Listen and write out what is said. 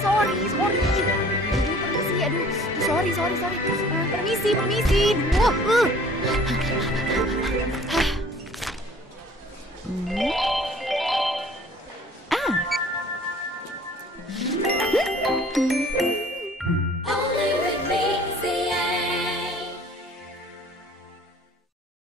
sorry. Aduh, permisi, aduh, sorry, sorry, sorry. Uh, permisi, permisi. Duh, uh. Hmm. Ah. Hmm.